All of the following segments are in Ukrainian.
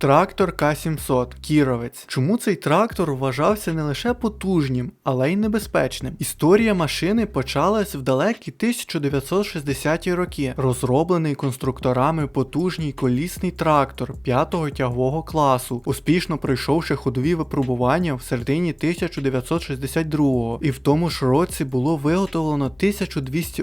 Трактор К-700 Кіровець. Чому цей трактор вважався не лише потужнім, але й небезпечним? Історія машини почалась в далекі 1960-ті роки. Розроблений конструкторами потужний колісний трактор 5-го тягового класу, успішно пройшовши ходові випробування в середині 1962-го, і в тому ж році було виготовлено 1200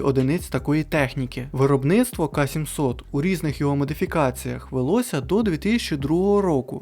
одиниць такої техніки. Виробництво К-700 у різних його модифікаціях велося до 2002 року.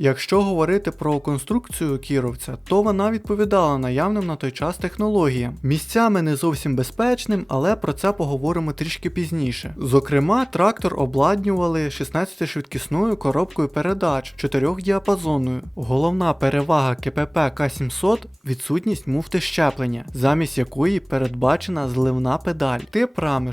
Якщо говорити про конструкцію кіровця, то вона відповідала наявним на той час технологіям. Місцями не зовсім безпечним, але про це поговоримо трішки пізніше. Зокрема, трактор обладнювали 16-швидкісною коробкою передач 4-діапазонною. Головна перевага КПП К700 відсутність муфти щеплення, замість якої передбачена зливна педаль. Тип рами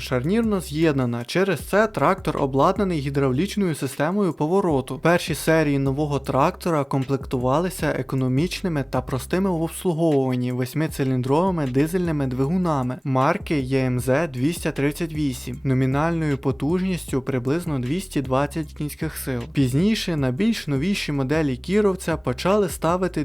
шарнірно з'єднана. Через це трактор обладнаний гідравлічною системою повороту. Перші серії нового трактора комплектувалися економічними та простими в обслуговуванні 8-циліндровими дизельними двигунами марки EMZ 238 номінальною потужністю приблизно 220 кінських сил. Пізніше на більш новіші моделі кіровця почали ставити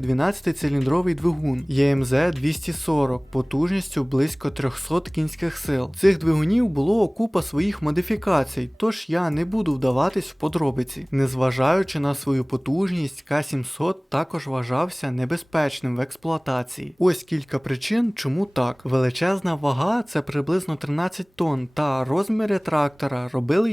12-циліндровий двигун EMZ 240 потужністю близько 300 кінських сил. Цих двигунів було купа своїх модифікацій, тож я не буду вдаватись в подробиці. Незважаючи на свою потужність, К700 також вважався небезпечним в експлуатації. Ось кілька причин, чому так. Величезна вага це приблизно 13 тонн, та розміри трактора робили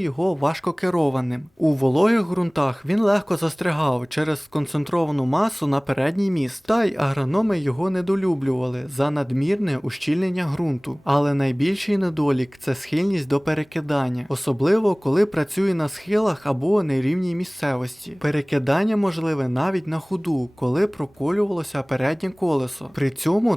його важко керованим. У вологих ґрунтах він легко застрягав через сконцентровану масу на передній міст, та й агрономи його недолюблювали за надмірне ущільнення ґрунту. Але найбільший недолік це схильність до перекидання, особливо коли працює на схилах або нерівній місцевості. Перекидання можливе навіть на ходу, коли проколювалося переднє колесо. При цьому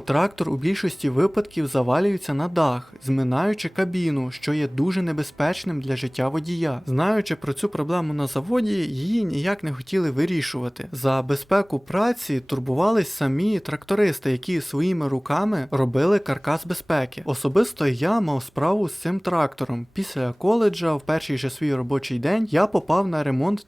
трактор у більшості випадків завалюється на дах, зминаючи кабіну, що є дуже небезпечним для життя водія. Знаючи про цю проблему на заводі, її ніяк не хотіли вирішувати. За безпеку праці турбувались самі трактористи, які своїми руками робили каркас безпеки. Особисто я мав справу з цим трактором. Після коледжа, в перший же свій робочий день, я попав на ремонт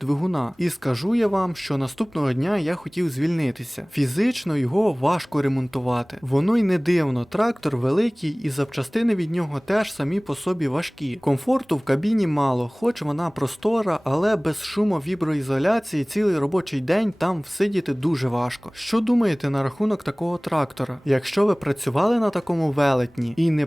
двигуна. І скажу я вам, що наступного дня я хотів звільнитися. Фізично його важко ремонтувати. Воно й не дивно, трактор великий і запчастини від нього теж самі по собі важкі. Комфорту в кабіні мало, хоч вона простора, але без шумовіброізоляції цілий робочий день там всидіти дуже важко. Що думаєте на рахунок такого трактора? Якщо ви працювали на такому велетні і не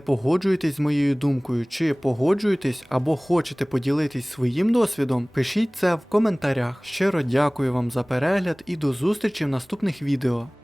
погоджуєтесь з моєю думкою, чи погоджуєтесь або хочете поділитись своїм досвідом, пишіть це в коментарях. Щиро дякую вам за перегляд і до зустрічі в наступних відео.